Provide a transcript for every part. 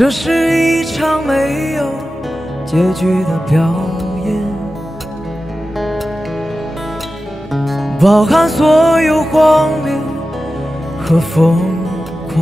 这是一场没有结局的表演，包含所有荒谬和疯狂，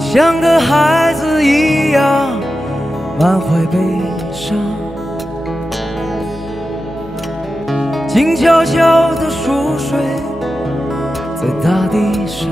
像个孩子一样满怀悲伤，静悄悄地熟睡在大地上。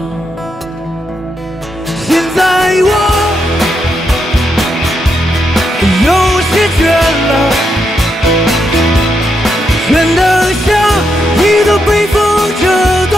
被风折断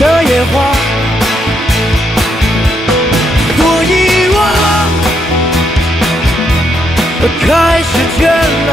的野花，所以我开始倦了，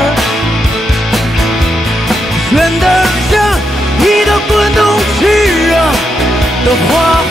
倦得像一道滚动炽热的花。